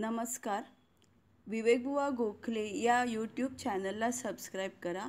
नमस्कार. विवेकबुवा गोखले या यूट्यूब चॅनलला सबस्क्राईब करा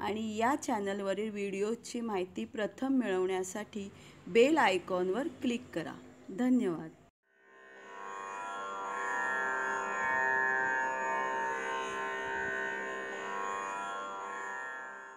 आणि या चॅनलवरील व्हिडिओची माहिती प्रथम मिळवण्यासाठी बेल आयकॉनवर क्लिक करा. धन्यवाद.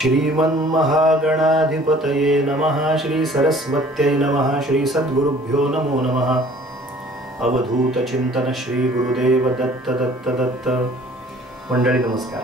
श्रीमन्महागणाधिपतये नमः. श्रीसरस्वत्यै नमः. श्रीसद्गुरुभ्यो नमो नमः. अवधूत चिंतन श्री गुरुदेव दत्त दत्त दत्त. मंडळी नमस्कार.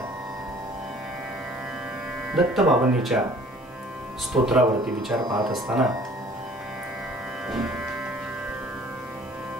दत्त बाबांनीच्या स्तोत्रावरती विचार पाहत असताना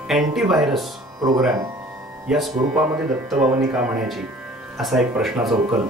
अँटीव्हायरस प्रोग्राम या स्वरूपामध्ये दत्त बाबांनी का म्हणायची? असा एक प्रश्नाचा उकल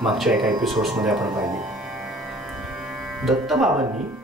मागच्या एका एपिसोड्समध्ये आपण पाहिले. दत्त बाबांनी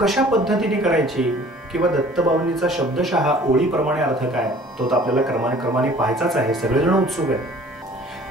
कशा पद्धतीने करायची? किंवा दत्तबावनीचा शब्दशः ओळीप्रमाणे अर्थ काय? तो तर आपल्याला क्रमाने क्रमाने पाहायचाच आहे. सगळेजण उत्सुक आहे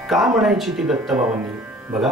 का म्हणायची ती दत्तबावनी बघा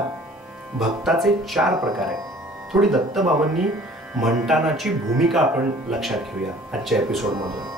भक्ताचे चार प्रकार आहेत. थोडी दत्तबावनी म्हणतानाची भूमिका आपण लक्षात घेऊया आजच्या एपिसोडमधून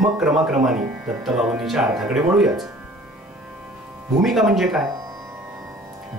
मग क्रमाक्रमाने दत्तबावनीच्या अर्थाकडे वळूयाच. भूमिका म्हणजे काय?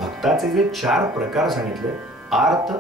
भक्ताचे जे चार प्रकार सांगितले आर्थ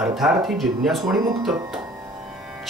अर्थार्थी जिज्ञासू आणि मुक्त.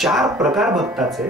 चार प्रकार भक्ताचे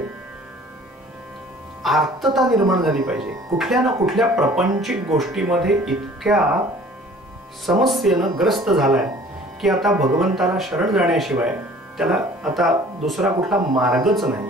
आर्तता निर्माण झाली पाहिजे. कुठल्या ना कुठल्या प्रपंचिक गोष्टीमध्ये इतक्या समस्येनं ग्रस्त झालाय की आता भगवंताला शरण जाण्याशिवाय त्याला आता दुसरा कुठला मार्गच नाही.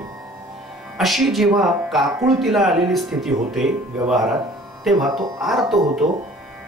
अशी जेव्हा काकुळतीला आलेली स्थिती होते व्यवहारात तेव्हा तो आर्त होतो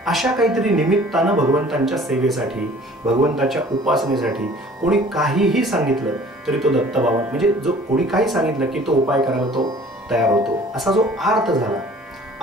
अशा काहीतरी निमित्तानं भगवंतांच्या सेवेसाठी भगवंताच्या उपासनेसाठी कोणी काहीही सांगितलं तरी तो दत्तबाबा म्हणजे जो कोणी काही सांगितलं की तो उपाय करायला तो तयार होतो. असा जो अर्थ झाला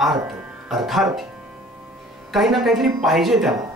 अर्थ अर्थार्थी काही ना काहीतरी पाहिजे त्याला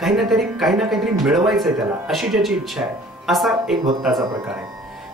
काही ना तरी काही ना काहीतरी मिळवायचंय त्याला अशी ज्याची इच्छा आहे असा एक भक्ताचा प्रकार आहे.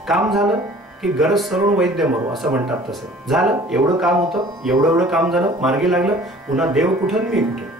काम झालं की गरज सरून वैद्य मरू असं म्हणतात तसं. झालं एवढं काम होतं एवढं एवढं काम झालं मार्गी लागलं पुन्हा देव कुठं मी कुठे?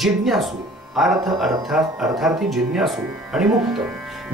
जिज्ञासू. अर्थ अर्थात अर्थार्थी जिज्ञासू आणि मुक्त.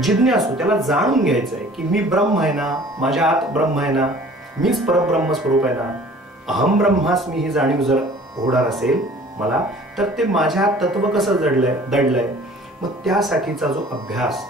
जिज्ञासू त्याला जाणून घ्यायचं आहे की मी ब्रह्म आहे ना? माझ्या आत ब्रह्म आहे ना? मीच परब्रह्म स्वरूप आहे ना? अहम ब्रह्मास्मी ही जाणीव जर होणार असेल मला तर ते माझ्या तत्व कसं जडलंय? दडलंय? मग त्यासाठीचा जो अभ्यास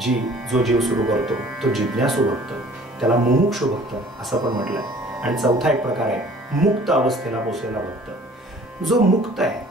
जी जो जीव सुरू करतो तो जिज्ञासू भक्त. त्याला मुमुक्षु भक्त असं पण म्हटलंय. आणि चौथा एक प्रकार आहे मुक्त अवस्थेला पोचलेला भक्त. जो मुक्त आहे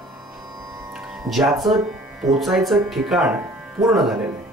ज्याचं पोचायचं ठिकाण पूर्ण झालेलं आहे.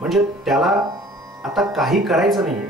म्हणजे त्याला आता काही करायचं नाही आहे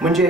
म्हणजे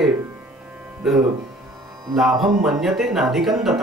लाभम मन्यते नाधिकंदत.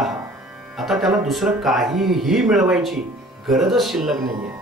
आता त्याला दुसरं काहीही मिळवायची गरजच शिल्लक नाही आहे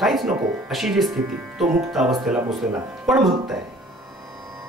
काहीच नको अशी जी स्थिती तो मुक्त अवस्थेला पोचलेला पण भक्त आहे.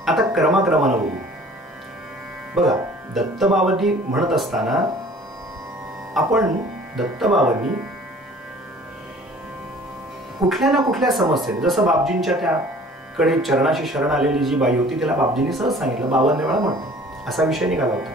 आता क्रमाक्रमानं बघू. बघा दत्तबाबांनी म्हणत असताना आपण दत्तबाबांनी कुठल्या ना कुठल्या समस्येत जसं बाबजींच्या त्याकडे चरणाशी शरण आलेली जी बाई होती त्याला बाबजींनी सहज सांगितलं बावन्न वेळा म्हणतो. असा विषय निघाला होता.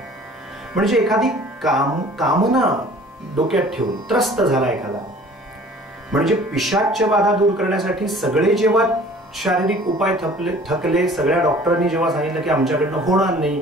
म्हणजे एखादी काम कामना डोक्यात ठेवून त्रस्त झाला एखादा. म्हणजे पिशाच्य बाधा दूर करण्यासाठी सगळे जेव्हा शारीरिक उपाय थपले थकले सगळ्या डॉक्टरांनी जेव्हा सांगितलं की आमच्याकडनं होणार नाही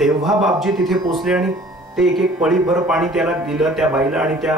तेव्हा बाबजी तिथे पोचले आणि ते एक एक पळीभर पाणी त्याला दिलं त्या बाईला आणि त्या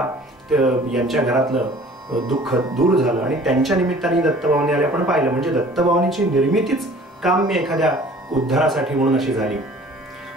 यांच्या घरातलं दुःख दूर झालं आणि त्यांच्या निमित्ताने दत्तभावनी आले. आपण पाहिलं म्हणजे दत्तभावनीची निर्मितीच काम्य एखाद्या उद्धारासाठी म्हणून अशी झाली.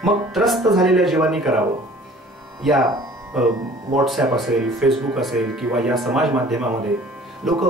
मग त्रस्त झालेल्या जीवांनी करावं. या व्हॉट्सॲप असेल फेसबुक असेल किंवा या समाज माध्यमामध्ये लोक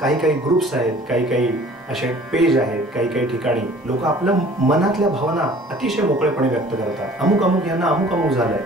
काही काही ग्रुप्स आहेत काही काही असे पेज आहेत काही काही ठिकाणी लोक आपल्या मनातल्या भावना अतिशय मोकळेपणे व्यक्त करतात. अमुक अमुक यांना अमुक अमुक झालंय.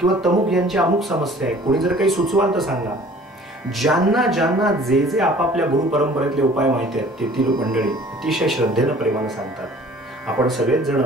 किंवा तमुक यांची अमुक समस्या आहे. कोणी जर काही सुचवाल तर सांगा. ज्यांना ज्यांना जे जे आपापल्या गुरु परंपरेतले उपाय माहिती आहेत तेथील मंडळी अतिशय श्रद्धेनं प्रेमानं सांगतात. आपण सगळेच जण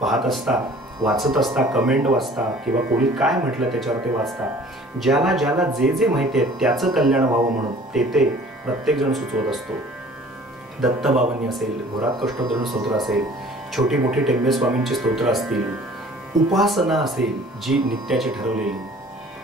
पाहत असता वाचत असता कमेंट वाचता किंवा कोणी काय म्हटलं त्याच्यावर ते वाचता. ज्याला ज्याला जे जे माहिती आहे त्याचं कल्याण व्हावं म्हणून ते ते प्रत्येकजण सुचवत असतो. दत्तबाबांनी असेल घोरात कष्टोद्धरण स्तोत्र असेल छोटी मोठी टेंबे स्वामींची स्तोत्र असतील उपासना असेल जी नित्याची ठरवलेली.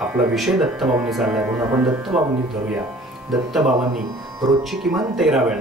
आपला विषय दत्तबाबांनी चाललाय. म्हणून आपण दत्तबाबांनी धरूया. दत्तबाबांनी रोजची किमान तेरा वेळा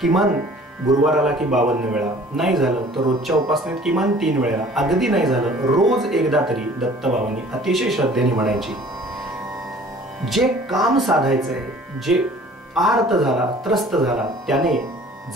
किमान गुरुवार आला की बावन्न वेळा नाही झालं तर रोजच्या उपासनेत किमान तीन वेळा अगदी नाही झालं रोज एकदा तरी दत्तबाबांनी अतिशय श्रद्धेने म्हणायची. जे काम साधायचंय जे आर्त झाला त्रस्त झाला त्याने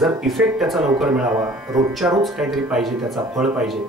जर इफेक्ट त्याचा लवकर मिळावा रोजच्या रोज काहीतरी पाहिजे त्याचा फळ पाहिजे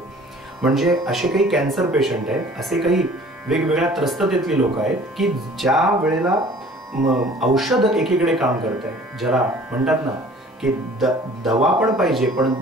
म्हणजे असे काही कॅन्सर पेशंट आहेत असे काही वेगवेगळ्या त्रस्ततेतली लोक आहेत की ज्या वेळेला औषध एकीकडे काम करत आहे ज्याला म्हणतात ना की द दवा पण पाहिजे पण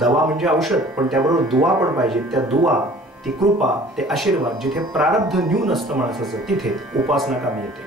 दवा म्हणजे औषध पण त्याबरोबर दुवा पण पाहिजे. त्या दुवा ती कृपा ते आशीर्वाद जिथे प्रारब्ध न्यून असतं माणसाचं तिथे उपासना कामी येते.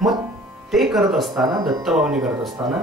मग ते करत असताना दत्तभावनी करत असताना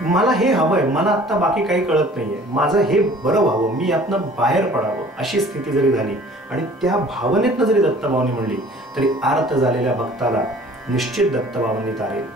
मला हे हवंय मला आत्ता बाकी काही कळत नाहीये. माझं हे बरं व्हावं मी यातनं बाहेर पडावं अशी स्थिती जरी झाली आणि त्या भावनेतनं जरी दत्तभावनी म्हणली तरी आर्त झालेल्या भक्ताला निश्चित दत्तभावांनी तारेल.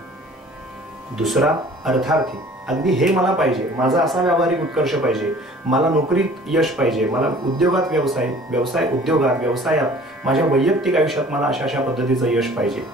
दुसरा अर्थार्थी अगदी हे मला पाहिजे माझा असा व्यावहारिक उत्कर्ष पाहिजे मला नोकरीत यश पाहिजे मला उद्योगात व्यवसाय व्यवसाय उद्योगात व्यवसायात माझ्या वैयक्तिक आयुष्यात मला अशा अशा पद्धतीचं यश पाहिजे.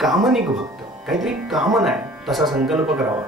कामनिक भक्त काहीतरी कामन आहे तसा संकल्प करावा.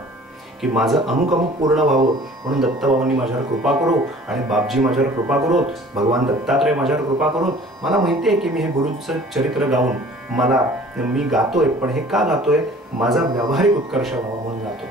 की माझं अमुक अमुक पूर्ण व्हावं म्हणून दत्तबाबांनी माझ्यावर कृपा करो आणि बापजी माझ्यावर कृपा करोत भगवान दत्तात्रय माझ्यावर कृपा करोत. मला माहिती आहे की मी हे गुरुचं चरित्र गाऊन मला मी गातोय पण हे का गातोय? माझा व्यावहारिक उत्कर्ष व्हावा म्हणून गातो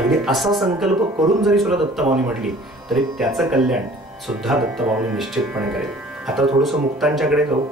अगदी असा संकल्प करून जरी सुद्धा दत्तभावनी म्हटली तरी त्याचं कल्याण सुद्धा दत्तभावनी निश्चितपणे करेल. आता थोडस मुक्तांच्याकडे जाऊ.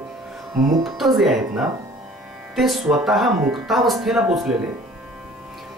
मुक्त जे आहेत ना ते स्वतः मुक्तावस्थेला पोचलेले आहेत.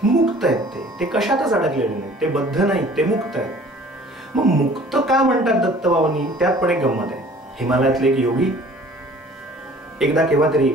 मुक्त आहेत ते. ते कशातच अडकलेले नाही ते बद्ध नाही ते मुक्त आहेत. मग मुक्त का म्हणतात दत्तबाबांनी? त्यात पण एक गंमत आहे. हिमालयातले एक योगी एकदा केव्हा तरी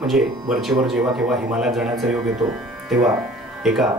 म्हणजे वरचेवर जेव्हा केव्हा हिमालयात जाण्याचा योग येतो तेव्हा एका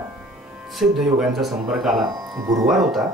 सिद्ध योगांचा संपर्क आला. गुरुवार होता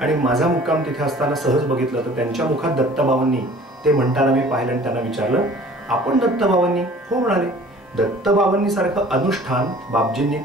आणि माझा मुक्काम तिथे असताना सहज बघितलं तर त्यांच्या मुखात दत्तबाबांनी ते म्हणताना मी पाहिलं आणि त्यांना विचारलं आपण दत्तबाबांनी? हो म्हणाले. दत्तबाबांनी सारखं अनुष्ठान बाबजींनी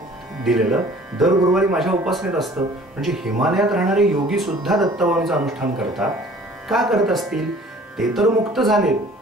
दिलेलं दर गुरुवारी माझ्या उपासनेत असतं. म्हणजे हिमालयात राहणारे योगी सुद्धा दत्तबाबांचं अनुष्ठान करतात. का करत असतील? ते तर मुक्त झाले.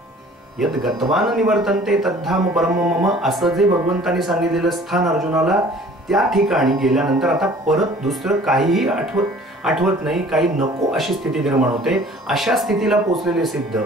यद गतवान निवर्तनते तद्धाम परम मम असं जे भगवंतांनी सांगितलेलं स्थान अर्जुनाला त्या ठिकाणी गेल्यानंतर आता परत दुसरं काहीही आठवत आठवत नाही काही नको अशी स्थिती निर्माण होते. अशा स्थितीला पोचलेले सिद्ध.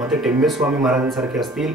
मग ते टेंबेस्वामी महाराजांसारखे असतील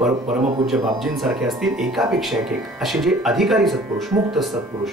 पर परमपूज्य बाबजींसारखे असतील एकापेक्षा एक एक असे जे अधिकारी सत्पुरुष मुक्त सत्पुरुष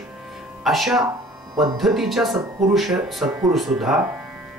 अशा पद्धतीच्या सत्पुरुष सत्पुरुष सुद्धा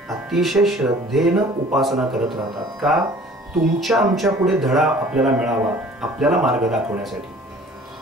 अतिशय श्रद्धेनं उपासना करत राहतात. का? तुमच्या आमच्या पुढे धडा आपल्याला मिळावा आपल्याला मार्ग दाखवण्यासाठी.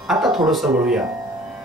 आता थोडस वळूया.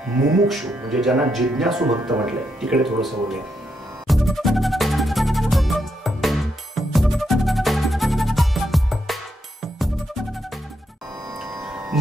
मुमुक्षू म्हणजे ज्यांना जिज्ञासू भक्त म्हटलंय तिकडे थोडस वळूया.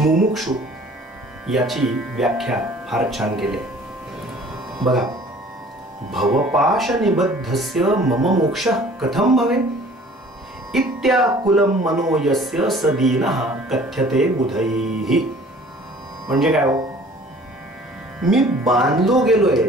मुमुक्षु याची व्याख्या फार छान केली. बघा भवपाश निबद्धस्य मम मोक्ष कथम भवे इत्याकुलम मनो यस्य सदीन कथ्यते बुधई म्हणजे काय हो? मी बांधलो गेलोय.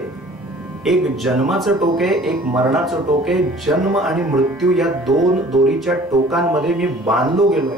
एक जन्माचं टोके एक मरणाचं टोके जन्म आणि मृत्यू या दोन दोरीच्या टोकांमध्ये मी बांधलो गेलोय.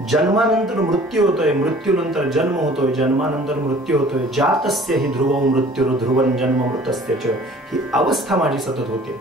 जन्मानंतर मृत्यू होतोय मृत्यूनंतर जन्म होतोय जन्मानंतर मृत्यू होतोय. जातस्य ही ध्रुव मृत्यू ध्रुवन जन्म मृतस्त्यच ही अवस्था माझी सतत होते.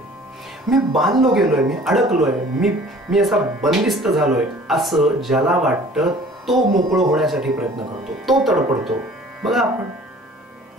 मी बांधलो गेलोय मी अडकलोय मी मी असा बंदिस्त झालोय असं ज्याला वाटतं तो मोकळं होण्यासाठी प्रयत्न करतो तो तडपडतो. बघा आपण.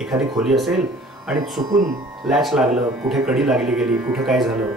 एखादी खोली असेल आणि चुकून लॅच लागलं कुठे कडी लागली गेली कुठे काय झालं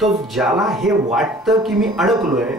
तो ज्याला हे वाटतं की मी अडकलोय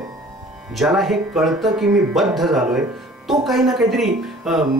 ज्याला हे कळतं की मी बद्ध झालोय तो काही ना काहीतरी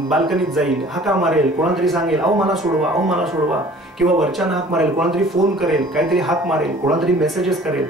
बाल्कनीत जाईल हाका मारेल कोणातरी सांगेल अहो मला सोडवा अहो मला सोडवा. किंवा वरच्यानं हाक मारेल कोणातरी फोन करेल काहीतरी हाक मारेल कोणातरी मेसेजेस करेल.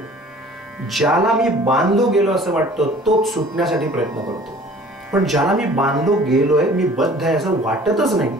ज्याला मी बांधलो गेलो असं वाटतं तोच सुटण्यासाठी प्रयत्न करतो. पण ज्याला मी बांधलो गेलोय मी बद्ध आहे असं वाटतच नाही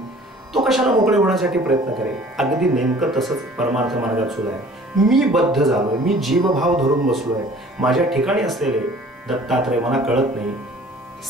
तो कशाला मोकळे होण्यासाठी प्रयत्न करेल? अगदी नेमकं तसंच परमार्थ मार्गात सुद्धा आहे. मी बद्ध झालोय मी जीवभाव धरून बसलोय. माझ्या ठिकाणी असलेले दत्तात्रय मला कळत नाही.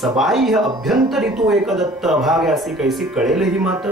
सबाई अभ्यंतरी तू एक दत्त अभाग असे कैसी कळेल ही मात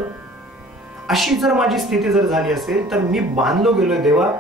अशी जर माझी स्थिती जर झाली असेल तर मी बांधलो गेलोय देवा.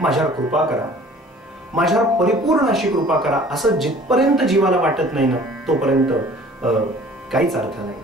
माझ्यावर कृपा करा. माझ्यावर परिपूर्ण अशी कृपा करा असं जिथपर्यंत जीवाला वाटत नाही ना तोपर्यंत काहीच अर्थ नाही.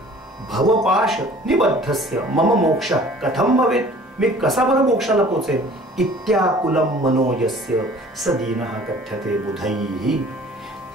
भवपाश निबद्धस्य मम मोक्ष कथम भवेत? मी कसा बरं मोक्षाला पोचेन? इत्याकुलम मनोयस्य सदीन कथ्यते बुधैही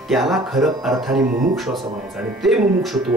त्याला खरं अर्थाने मुमुक्ष असं म्हणायचं. आणि ते मुमुक्षत्व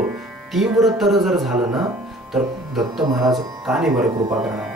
तीव्रतर जर झालं ना तर दत्त महाराज का नाही बरं कृपा करणार.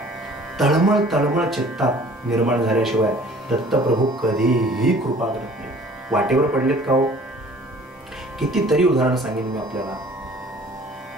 तळमळ तळमळ चित्तात निर्माण झाल्याशिवाय दत्तप्रभू कधीही कृपा करत नाही. वाटेवर पडलेत का हो? कितीतरी उदाहरण सांगेन मी आपल्याला.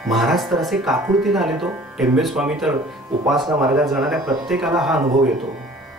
महाराज तर असे काकुळतीला आले तो. टेंबे स्वामी तर उपासना मार्गात जाणाऱ्या प्रत्येकाला हा अनुभव येतो.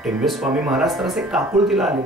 टेंबे स्वामी महाराज तर असे काकुळतीला आले.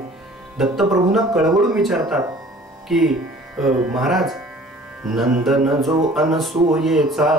दत्तप्रभूंना कळवळून विचारतात की महाराज नंदन जो अनसूयेचा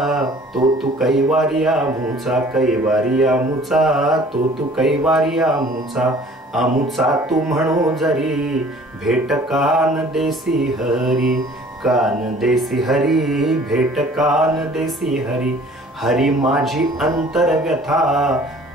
तो तू कैवारिया मुचा कैवारिया मुचा तो तू कैवारिया मुचा आमुचा तू म्हणो जरी भेट कान देसी हरी कान देसी हरी भेट कान देसी हरी हरी माझी अंतर्गथा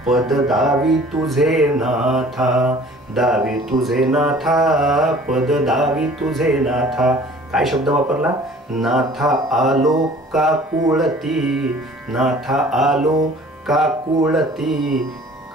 पद दावी तुझे नाथा दावी तुझे नाथा पद दावी तुझे नाथा. काय शब्द वापरला? नाथा आलो का कुळती नाथा आलो का कुळती.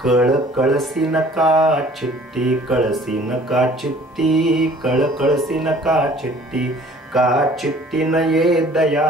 कळ कळसी नका चित्ती कळसी नका चित्ती कळ कळसी नका चित्ती का चित्ती न ये दया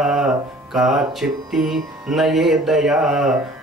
का चित्ती नये दया?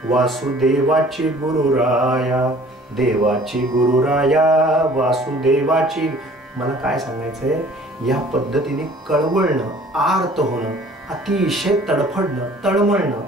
वासुदेवाची गुरुराया देवाची गुरुराया वासुदेवाची. मला काय सांगायचंय? या पद्धतीने कळवळणं आर्त होणं अतिशय तडफडणं तळमळणं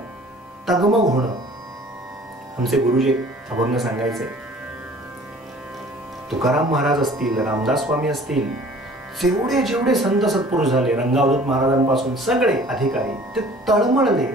तगमग होणं. आमचे गुरुजी अभंग सांगायचे. तुकाराम महाराज असतील रामदास स्वामी असतील जेवढे जेवढे संत सत्पुरुष झाले रंगावत महाराजांपासून सगळे अधिकारी ते तळमळले.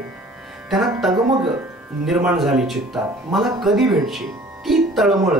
त्यांना तगमग निर्माण झाली चित्तात. मला कधी भेटशी? ती तळमळ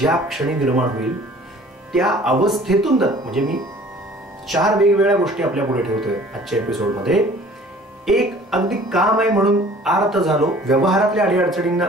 ज्या क्षणी निर्माण होईल त्या अवस्थेतून म्हणजे मी चार वेगवेगळ्या गोष्टी आपल्या पुढे ठेवतोय आजच्या एपिसोडमध्ये एक अगदी काम आहे म्हणून आर्त झालो. व्यवहारातल्या अडीअडचणींना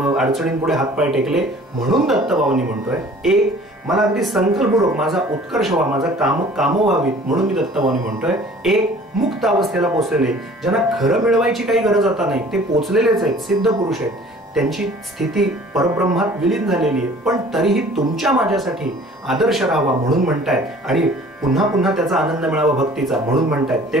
अडचणींपुढे हातपाय टेकले. म्हणून दत्तभावानी म्हणतोय एक मला अगदी संकल्पपूर्वक माझा उत्कर्ष व्हा माझा काम कामं व्हावीत म्हणून मी दत्तभावानी म्हणतोय. एक मुक्त अवस्थेला पोचलेले ज्यांना खरं मिळवायची काही गरज आता नाही ते पोचलेलेच आहेत सिद्ध पुरुष आहेत. त्यांची स्थिती परब्रह्मात विलीन झालेली आहे. पण तरीही तुमच्या माझ्यासाठी आदर्श राहावा म्हणून म्हणतायत. आणि पुन्हा पुन्हा त्याचा आनंद मिळावा भक्तीचा म्हणून म्हणतायत ते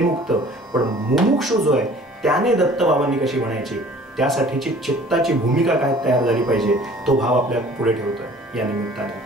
मुक्त. पण मुमुक्षू जो आहे त्याने दत्तबाबांनी कशी म्हणायची? त्यासाठीची चित्ताची भूमिका काय तयार झाली पाहिजे तो भाव आपल्या पुढे ठेवतोय या निमित्ताने.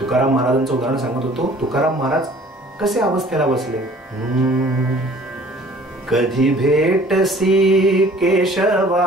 तुकाराम महाराजांचं उदाहरण सांगत होतो तुकाराम महाराज कसे अवस्थेला बसले? कधी भेटसी केशवा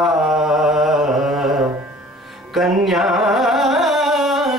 कन्या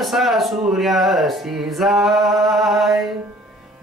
सासुऱ्यासी जाय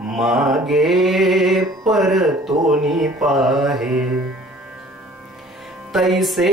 मागे परतोनी पाहे. तैसे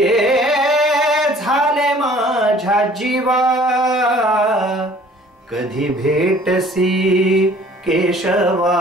झाले माझ्या जीवा. कधी भेटसी केशवा.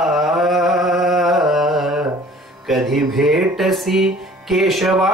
कधी भेटसी केशवा.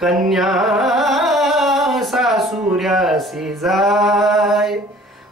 कन्या सासुऱ्यासी जाय.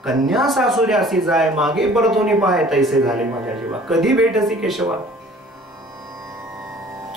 कन्या सासुऱ्यासी जाय. मागे परतोनी पाय तैसे झाले माझ्या जीवा. कधी भेटसी केशवा?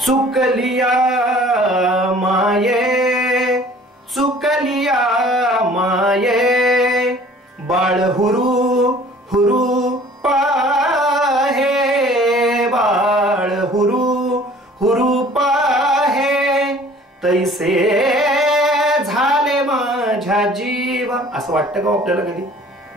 चुकलिया माये चुकलिया माये बाळ हुरू हुरू पाहे बाळ हुरू हुरू पाहे तैसे झाले माझ्या जीव. असं वाटतं का हो आपल्याला कधी?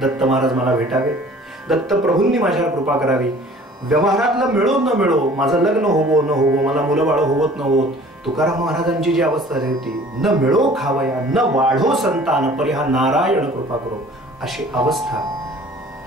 दत्त महाराज मला भेटावे. दत्त प्रभूंनी माझ्यावर कृपा करावी. व्यवहारातलं मिळो न मिळो माझं लग्न होवो न होवो मला मुलं बाळ होवत न होत तुकाराम महाराजांची जी अवस्था झाली होती न मिळो खावया न वाढो संतान परी हा नारायण कृपा करो अशी अवस्था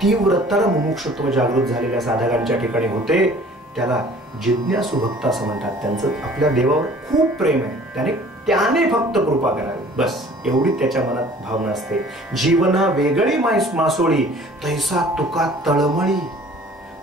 तीव्रतर मुमुक्षत्व जागृत झालेल्या साधकांच्या ठिकाणी होते. त्याला जिज्ञासू भक्त असं म्हणतात. त्यांचं आपल्या देवावर खूप प्रेम आहे. त्याने त्याने फक्त कृपा करावी. बस एवढी त्याच्या मनात भावना असते. जीवना वेगळी मासोळी तैसा तुका तळमळी.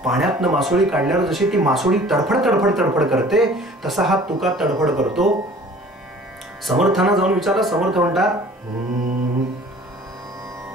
पाण्यातनं मासोळी काढल्यावर जशी ती मासोळी तडफड तडफड तडफड करते तसा हा तुका तडफड करतो. समर्थांना जाऊन विचारला समर्थ म्हणतात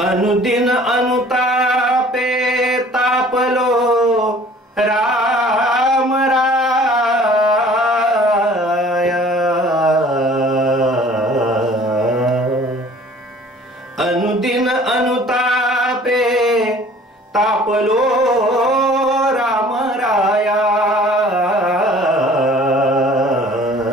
अनुदिन अनुताप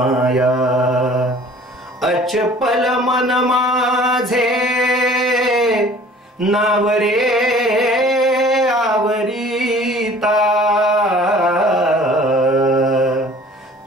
माया. अचपल मन माझे नावरे आवरीता.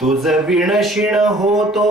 तुझ विणशिण होतो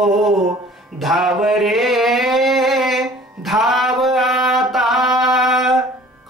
धावरे धाव आता.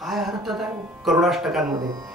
काय अर्थता करुणाष्टकांमध्ये?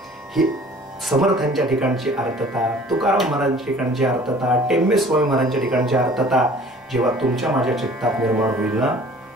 समर्थांच्या ठिकाणची अर्थता तुकाराम महाराजांच्या ठिकाणची अर्थता टेंबे स्वामी महाराजांच्या ठिकाणची अर्थता जेव्हा तुमच्या माझ्या चित्तात निर्माण होईल ना?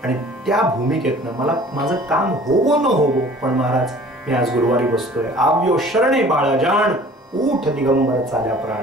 आणि त्या भूमिकेतनं मला माझं काम होवो न होवो पण महाराज मी आज गुरुवारी बसतोय. आव्यो शरणे बाळजाण ऊठ दिगंबर चाल्या प्राण.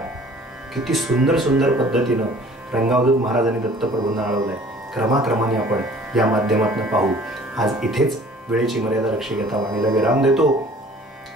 किती सुंदर सुंदर पद्धतीनं रंगावधूत महाराजांनी दत्तप्रभूंना अळवलंय क्रमाक्रमाने आपण या माध्यमातून पाहू. आज इथेच वेळेची मर्यादा लक्ष घेता वाणीला विराम देतो.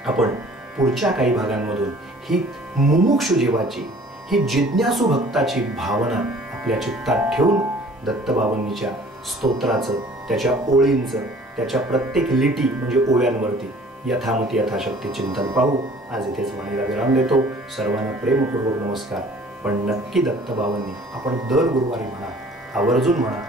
आपण पुढच्या काही भागांमधून ही मुमुक्षु जीवाची ही जिज्ञासू भक्ताची भावना आपल्या चित्तात ठेवून दत्तबाबांनीच्या स्तोत्राचं त्याच्या ओळींचं त्याच्या प्रत्येक लिटी म्हणजे ओव्यांवरती यथामती यथाशक्ती चिंतन पाहू. आज इथेच वाणीला विराम देतो. सर्वांना प्रेमपूर्वक नमस्कार. पण नक्की दत्तबाबांनी आपण दर गुरुवारी म्हणा आवर्जून म्हणा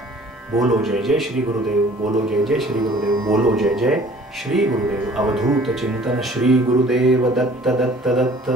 बोलो जय जय श्री गुरुदेव बोलो जय जय श्री गुरुदेव बोलो जय जय श्री गुरुदेव अवधूत चिंतन श्री गुरुदेव दत्त दत्त दत्त